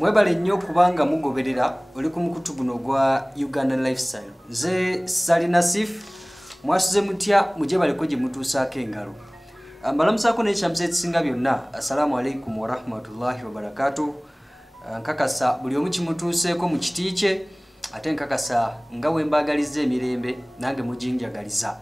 mwebale nnyo okubanga mugoberera oli ku mukutu guno gwa uganda lifestyle. Nze salina sif mwasuze mutya mujye baleko gye mutuusaako engalo. Mbalamusaako n'ekyamusa ekisinga byonna assalamu alaikum warahmatullahi wabarakatu Ah, nkakasa buli omu kimutuuseeko mu kiti kye ate nkakasa nga bwe mbaagaliza emirembe nange muginjagaliza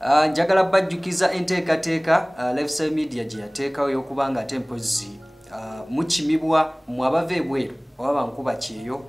Ah, njagala bajjukiza enteekateeka ah, lifestyle media gye yateekawo y'okuba nga ate mpozi ah, mukimibwa mu abava ebweru oba bankuba kyeyo.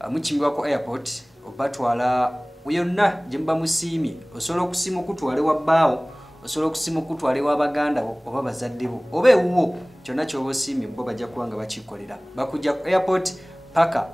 Ah, mukimibwa ku airport obatwala yonna gye muba musiimye. Osobola okusiima okutwala ewabbaawo osobola okusiima okutwala ewa baganda bo oba bazadde bo. Oba ewuwo kyonna kyoba osiimye bo bajja kuba nga bakikolera. Bakujja ku airport paka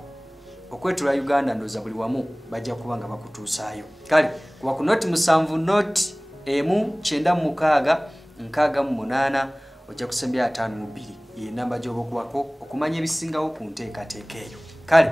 okwetula uganda ndooza buli wamu bajja kuba nga bakutuusaayo. Kale kuba ku noti musanvu noti emu kyenda mu mukaaga nkaaga mu munaana ojja kusembya ataano mu bbiri ye namba gy'oba okubako okumanya ebisingawo ku nteekateeka eyo. Kale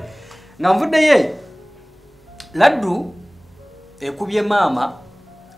nga nvuddeyo eyo laddu ekubye maama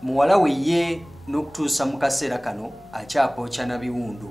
muwala we ye n'okutuusa mu kaseera kano akyapookya na biwundu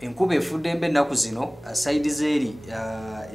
enkuba efudde mba ennaku zino saidi zeeri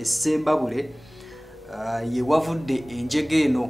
essembabule ye wavudde enjega eno.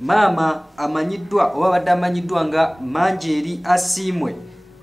Maama amanyiddwa oba abadde amanyiddwa nga manjeeri asiimwe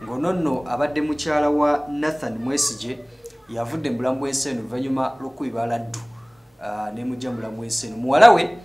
ng'ono nno abadde mukyala wa nathan mwesige yavudde mu bulamu bw'ensi eno oluvannyuma lw'okubibwa laddu uh, nemujja mu bulamu bw'ensi eno muwala we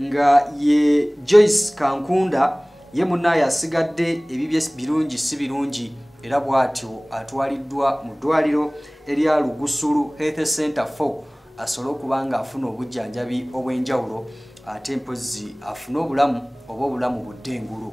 nga ye joyce kankunda ye munaaye asigadde ebibye birungi si birungi era bw'atyo atwaliddwa mu ddwaliro erya lugusulu health center 4 asobole okuba nga afuna obujjanjabi obw'enjawulo ate mpozi afune obulamu oba obulamu budde engulu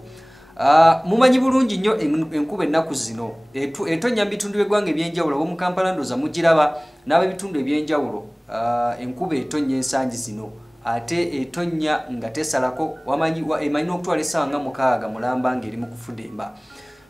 mumanyi bulungi nnyo en- enkuba ennaku zino. Etu- etonnya mu bitundu by'eggwanga ebyenjawulo oba mu kampala ndooza mugiraba n'ab'ebitundu ebyenjawulo. Uh, enkuba etonnya ensangi zino. Ate etonnya nga tesalako emanyi n'okutwala essaawa nga mukaaga mulamba ng'eri mu kufudemba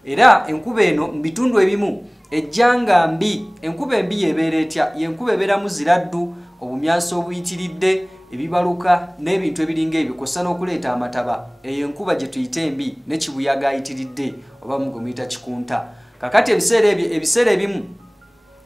era enkuba eno mu bitundu ebimu ejjanga mbi. Enkuba embi yebeera etya? Yenkuba ebeeramu ziraddu obumyansi obuyitiridde ebibaluka n'ebintu ebiringa ebyo kw'ossa n'okuleeta amataba. Eyo enkuba gye tuyita embi ne kibuyaga ayitiridde oba mugwe muyita kikunta. Kakati ebiseera ebyo ebiseera ebimu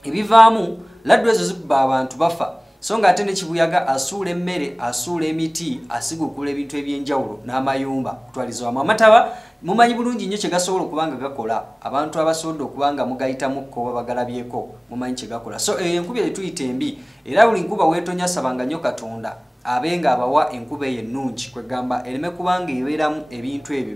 ebivaamu laddu ezo zikuba abantu bafa. So nga ate ne kibuyaga asuula emmere asuula emiti asigukula ebintu ebyenjawulo n'amayumba. Kutwaliza wamu amataba mumanyi bulungi nnyo kye gasobola okuba nga gakola. Abantu abasobodde okuba nga mugayitamuko oba bagalabyeko mumanyi kye gakola. So eyo enkuba eyo tuyita embi. Era buli nkuba weetonya sabanga nnyo katonda abe nga abawa enkuba eyo ennungi kwegamba ereme kubanga ebeeramu ebintu ebyo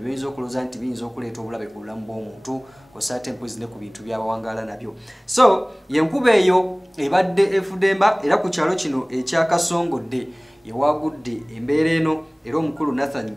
biyinza okulooza nti biyinza okuleeta obulabe ku bulamu bw'omuntu osa ate mpozi ne ku bintu byabawangaala nabyo. So yenkuba eyo ebadde efudemba era ku kyalo kino ekyakasongodde yewagudde embeera eno era omukulu nathan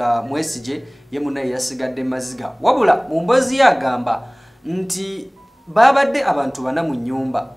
ah, mwesige ye munaye yasigadde maziga. Wabula mu mboozi ye agamba nti babadde abantu bana mu nnyumba.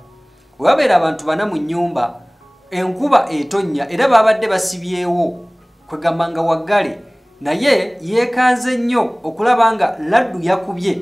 Webabeera abantu bana mu nnyumba enkuba etonnya era babadde basibyewo kwegamba nga waggale. Naye yeekanze nnyo okulaba nga laddu yakubye.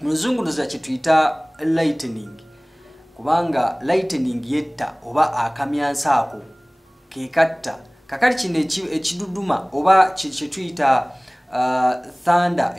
Mu luzungunuza kyetuyita lightening kubanga lightening yetta oba akamyansa ako kekatta kakati kino eki- ekiduduma oba kye- kyetuyita uh, thanda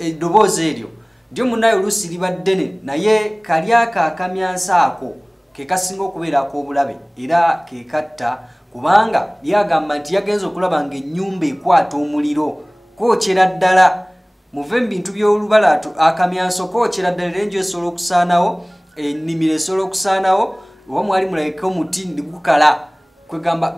eddoboozi eryo lyo munaye oluusi liba ddene naye kali ako akamyansa ako kekasinga okubeera ak'obulabe era kekatta kubanga lyagamba nti yagenza okulaba nga ennyumba ekwata omuliro kwokyera ddala. Muve mu bintu by'olubala akamyanso kookyera ddala era enju esobola okusaanawo ennimiro esobola okusaanawo oba mwali mulabika omuti nigukala kwegamba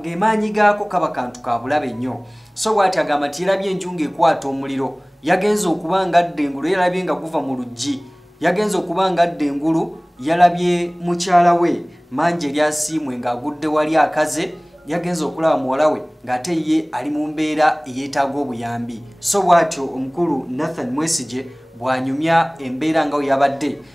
ng'emaanyi gaako kaba kantu ka bulabe nnyo. So bw'ati agamba nti yerabye enju ng'ekwata omuliro yagenza okuba nga adda engulu yalabye nga guva mu luggi. Yagenza okuba nga adda engulu yalabye mukyala we manje eryasiimwe ng'agudde wali akaze yagenza okulaba muwala we ng'ate ye ali mu mbeera eyeetaaga obuyambi. So bw'atyo omukulu nathan mwesige bw'anyumya embeera nga we yabadde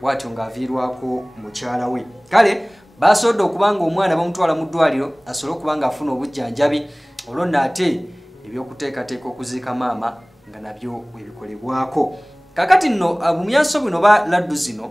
bw'atyo ng'aviirwako mukyala we. Kale basobodde okuba nga omwana bamutwala mu ddwaliro asobole okuba nga afuna obujjanjabi olwo nno ate ebyokuteekateeka okuziika maama nga nabyo webikolebwako kakati nno ah, mu myanso bino oba laddu zino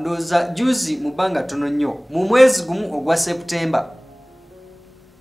ndowooza juzi mu bbanga ttono nnyo mu mwezi gumu ogwa seputemba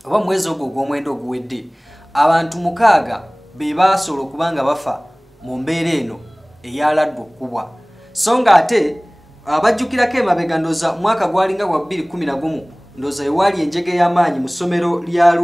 oba mwezi ogwo ogw'omwenda oguwedde abantu mukaaga be baasobola okuba nga bafa mu mbeera eno eyaladdu okubwa. So nga ate abajjukirako emabega ndooza mwaka gwalinga gwa 211 ndooza ewaali enjege y'amaanyi mu ssomero lya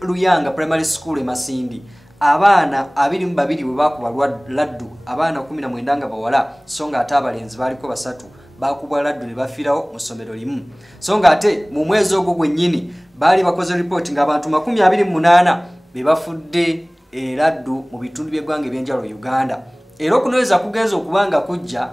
luyanga primary school e masindi abaana 22 bwe bakuba laddu abaana 19 nga bawala so nga ate abalenzi baaliko basatu bakubwa laddu ne bafiirawo mu ssomero limu. So nga ate mu mwezi ogwo gwennyini baali bakoze ripooti ng'abantu 28 be bafudde eraddu mu bitundu by'eggwanga ebyenjalo uganda. Era okunoonyeza kugenza okuba nga kujja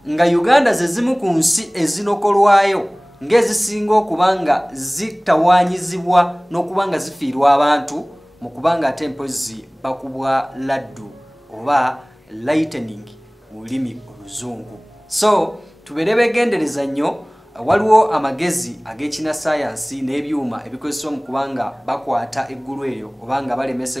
nga uganda ze zimu ku nsi ezinokolwayo ng'ezisinga okuba nga zitawaanyizibwa n'okuba nga zifiirwa abantu mu kuba nga ate mpozi bakubwa laddu oba lightening mu lulimi oluzungu. So tubeere begendereza nnyo waliwo amagezi ag'ekinasayansi n'ebyuma ebikozesebwa mu kubanga bakwata eggulu eryo oba nga balemesa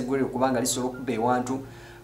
eggulu eryo kubanga lisobola okubba ewantu.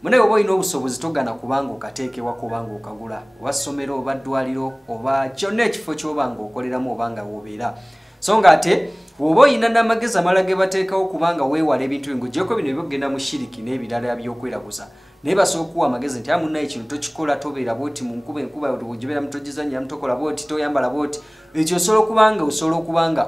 Munaye oba olina obusobozi togana kubanga okateekewako oba nga okagula oba ssomero oba ddwaliro oba kyonna ekifo kyoba nga okoleramu oba nga wobeera so nga ate bw'oba olina n'amagezi amala ge bateekawo kubanga weewala ebintu ngaogyeko bino ebyokugenda mu shiriki n'ebirala by'okweraguza naye basobola okuwa amagezi nti amunaye kino tokikola tobeera bwoti mu nkuba enkuba ogibera mutogizanyira mutokola bwoti toyambala bwoti ekyo osobola okubanga osobola okubanga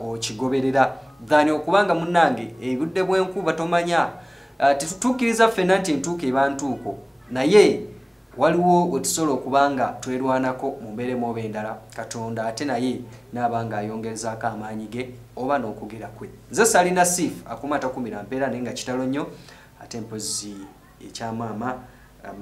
okigoberera. Thani okubanga munnange ebudde bw'enkuba tomanya. Ah, tetutuukiriza ffenna nti entuuka eba ntuuko. Naye waliwo wetusobola okuba nga twerwanako mu mbeeremu oba endala katonda ate naye naaba nga ayongerezaako amaanyi ge oba n'okugera kwe. Nze salina sif akuma atakumira mpeera naye nga kitalo nnyo ate mpozi ekyamaama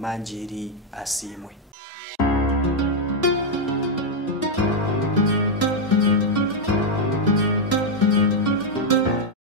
mangi eri asiimwe